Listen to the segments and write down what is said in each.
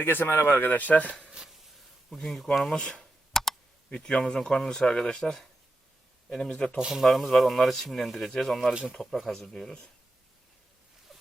Herkese merhaba arkadaşlar. Bugünkü konumuz videomuzun konusu arkadaşlar. Elimizde tohumlarımız var. Onları çimlendireceğiz. Onlar için toprak hazırlıyoruz.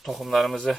Tohumlarımızı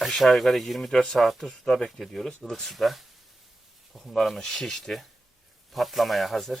aşağı yukarı 24 saattir suda bekletiyoruz. ılık suda. Tohumlarımız şişti. Patlamaya hazır.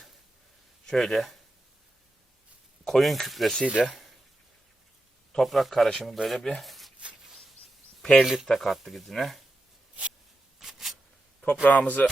Şöyle koyun küpresiyle toprak karışımı böyle bir perlit de kattık içine. Toprağımızı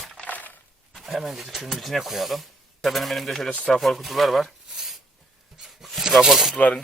hemen şunun içine koyalım. Benim elimde şöyle strafor kutular var. Strafor kutuların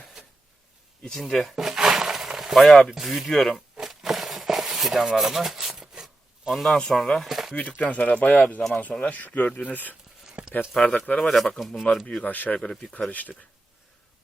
içinde bayağı bir büyütüyorum fidanlarımı. Ondan sonra büyüdükten sonra bayağı bir zaman sonra şu gördüğünüz pet bardakları var ya bakın bunlar büyük aşağı yukarı bir karıştık.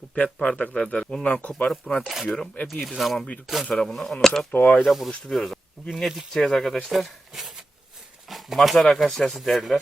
Bu pet bardakları da bundan koparıp buna dikiyorum. E bir bir zaman büyüdükten sonra bunu ondan sonra doğayla buluşturuyoruz. Bugün ne dikeceğiz arkadaşlar? Mazar akasyası derler.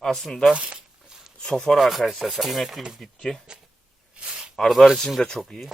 Aslında sofora akasyası. Kıymetli bir bitki. Arılar için de çok iyi.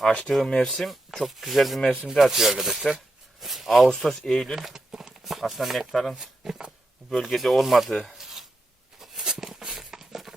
Açtığı mevsim çok güzel bir mevsimde açıyor arkadaşlar. Ağustos, Eylül. Aslında nektarın bu bölgede olmadığı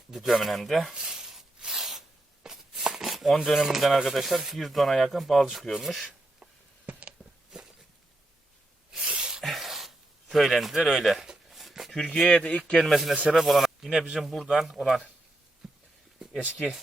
bir dönemde. 10 dönümünden arkadaşlar bir dona yakın bal çıkıyormuş. Söylentiler öyle. Türkiye'ye de ilk gelmesine sebep olan yine bizim buradan olan eski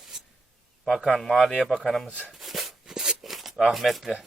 bakan, Maliye Bakanımız rahmetli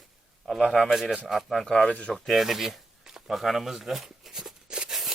Allah rahmet eylesin Adnan Kahveci çok değerli bir bakanımızdı.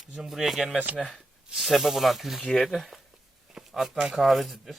Bizim buraya gelmesine sebep olan Türkiye'de Adnan Kahveci'dir.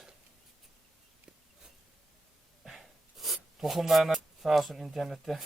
Tohumlarını sağ olsun internette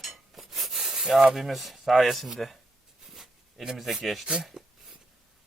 bir abimiz sayesinde elimize geçti.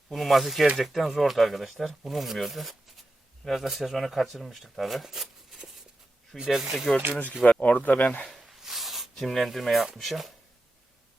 Bulunması gerçekten zordu arkadaşlar. Bulunmuyordu. Biraz da sezonu kaçırmıştık tabi. Şu ileride de gördüğünüz gibi orada ben çimlendirme yapmışım.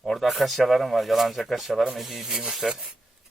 Orada akasyalarım var. Yalancı akasyalarım. Epey büyümüşler.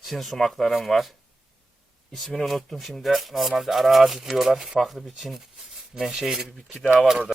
Çin sumaklarım var. İsmini unuttum şimdi. Normalde ara ağacı diyorlar. Farklı bir Çin menşeili bir bitki daha var orada.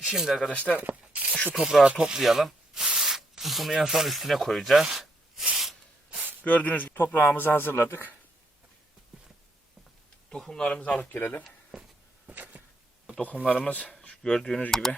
Şimdi arkadaşlar şu toprağı toplayalım. Bunu en son üstüne koyacağız. Gördüğünüz gibi toprağımızı hazırladık. Tohumlarımızı alıp gelelim. Tohumlarımız gördüğünüz gibi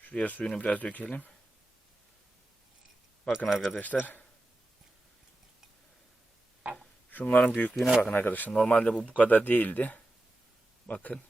şuraya suyunu biraz dökelim. Bakın arkadaşlar. Şunların büyüklüğüne bakın arkadaşlar. Normalde bu bu kadar değildi. Bakın.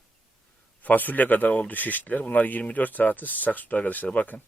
Fasulye kadar oldu şiştiler. Bunlar 24 saati sıcak suda arkadaşlar. Bakın.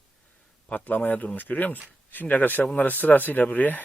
Patlamaya durmuş. Görüyor musunuz? Şimdi arkadaşlar bunları sırasıyla buraya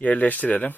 yerleştirelim.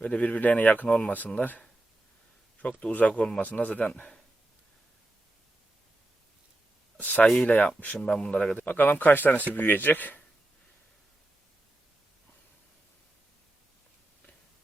Böyle birbirlerine yakın olmasınlar. Çok da uzak olmasınlar. Zaten sayıyla yapmışım ben bunlara kadar. Bakalım kaç tanesi büyüyecek.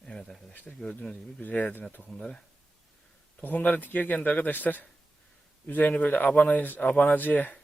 Evet arkadaşlar gördüğünüz gibi güzel eldine tohumları. Tohumları dikerken de arkadaşlar üzerini böyle abanacıya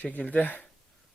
şekilde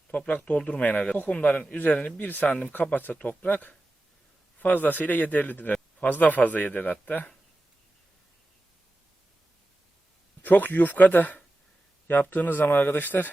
toprak doldurmayın arkadaşlar. Tohumların üzerini bir santim kapatsa toprak fazlasıyla yeterlidir. Fazla fazla yeter hatta. Çok yufka da yaptığınız zaman arkadaşlar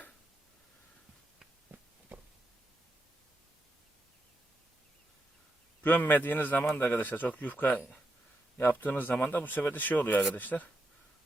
gömmediğiniz zaman da arkadaşlar çok yufka yaptığınız zaman da bu sefer de şey oluyor arkadaşlar.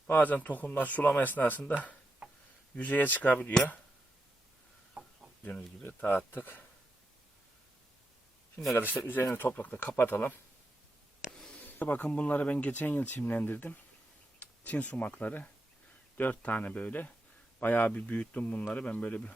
Bazen tohumlar sulama esnasında yüzeye çıkabiliyor. Gördüğünüz gibi dağıttık. Şimdi arkadaşlar üzerini toprakla kapatalım. Bakın bunları ben geçen yıl çimlendirdim. Çin sumakları. 4 tane böyle. Bayağı bir büyüttüm bunları. Ben böyle bir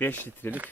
5 litrelik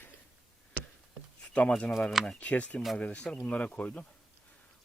su damacanalarına kestim arkadaşlar. Bunlara koydum.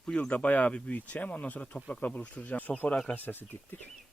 Bu yılda bayağı bir büyüteceğim. Ondan sonra toprakla buluşturacağım. Sofora akasyası diktik.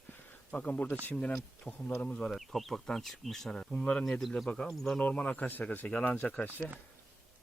Bakın burada çimlenen tohumlarımız var. Topraktan çıkmışlar. Bunlara nedir de bakalım. Bunlar normal akasya arkadaşlar. Yalancı akasya.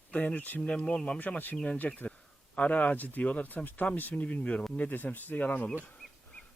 Burada henüz çimlenme olmamış ama çimlenecektir. Ara ağacı diyorlar. Tam, tam ismini bilmiyorum. Ne desem size yalan olur.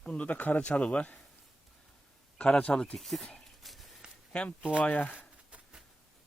Bunda da karaçalı var. Karaçalı diktik. Hem doğaya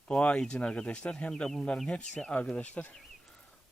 doğa için arkadaşlar hem de bunların hepsi arkadaşlar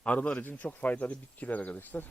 arılar için çok faydalı bitkiler arkadaşlar.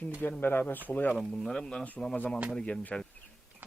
Şimdi gelin beraber sulayalım bunları. Bunların sulama zamanları gelmiş.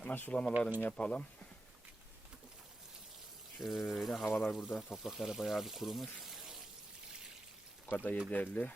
Hemen sulamalarını yapalım. Şöyle havalar burada toprakları bayağı bir kurumuş. Bu kadar yeterli.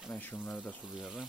Hemen şunları da sulayalım.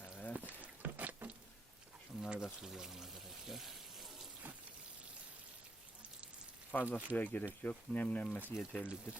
Evet. Şunları da sulayalım arkadaşlar. Fazla suya gerek yok. Nemlenmesi yeterlidir.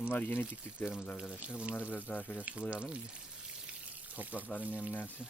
Bunlar yeni diktiklerimiz arkadaşlar. Bunları biraz daha şöyle sulayalım ki toprakları nemlensin.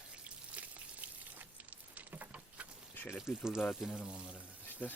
Şöyle bir tur daha denelim onları arkadaşlar.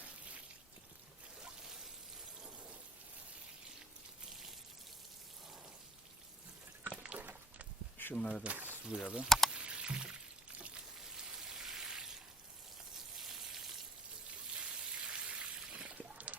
Şunları da sulayalım.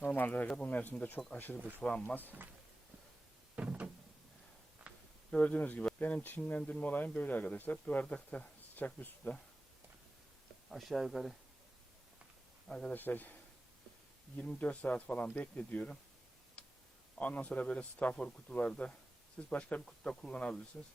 Normalde bu mevsimde çok aşırı bir sulanmaz. Gördüğünüz gibi benim çimlendirme olayım böyle arkadaşlar. Bir bardakta sıcak bir suda aşağı yukarı arkadaşlar 24 saat falan bekletiyorum. Ondan sonra böyle stafor kutularda siz başka bir kutuda kullanabilirsiniz.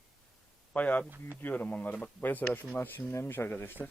Bayağı bir büyütüyorum onları. Bak mesela şunlar çimlenmiş arkadaşlar.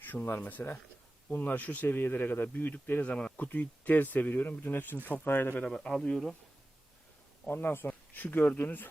Şunlar mesela. Bunlar şu seviyelere kadar büyüdükleri zaman kutuyu ters çeviriyorum. Bütün hepsini toprağıyla beraber alıyorum. Ondan sonra şu gördüğünüz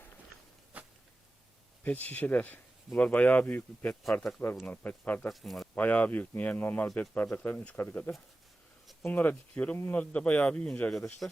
pet şişeler. Bunlar bayağı büyük pet bardaklar bunlar. Pet bardak bunlar. Bayağı büyük. Niye normal pet bardakların 3 katı kadar. Bunlara dikiyorum. Bunlar da bayağı büyüyünce arkadaşlar.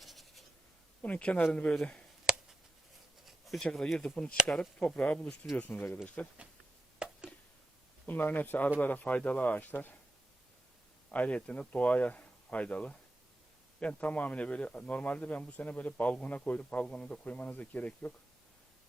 Bunun kenarını böyle bıçakla yırtıp bunu çıkarıp toprağa buluşturuyorsunuz arkadaşlar. Bunların hepsi arılara faydalı ağaçlar. Ayrıca de doğaya faydalı. Ben tamamıyla böyle normalde ben bu sene böyle balkona koydum. Balkona da koymanıza gerek yok.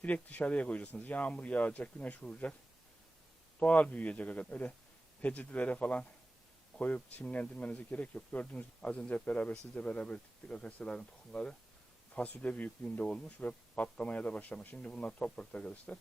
Direkt dışarıya koyacaksınız. Yağmur yağacak, güneş vuracak. Doğal büyüyecek. Öyle peçetelere falan koyup çimlendirmenize gerek yok. Gördüğünüz az önce beraber sizle beraber diktik akasyaların tohumları. Fasulye büyüklüğünde olmuş ve patlamaya da başlamış. Şimdi bunlar toprakta arkadaşlar.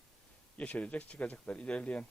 Yeşerecek, çıkacaklar. İlerleyen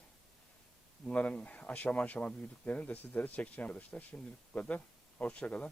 bunların aşama aşama büyüdüklerini de sizlere çekeceğim arkadaşlar. Şimdilik bu kadar. Hoşçakalın.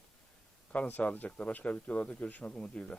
Kalın sağlıcakla. Başka videolarda görüşmek umuduyla.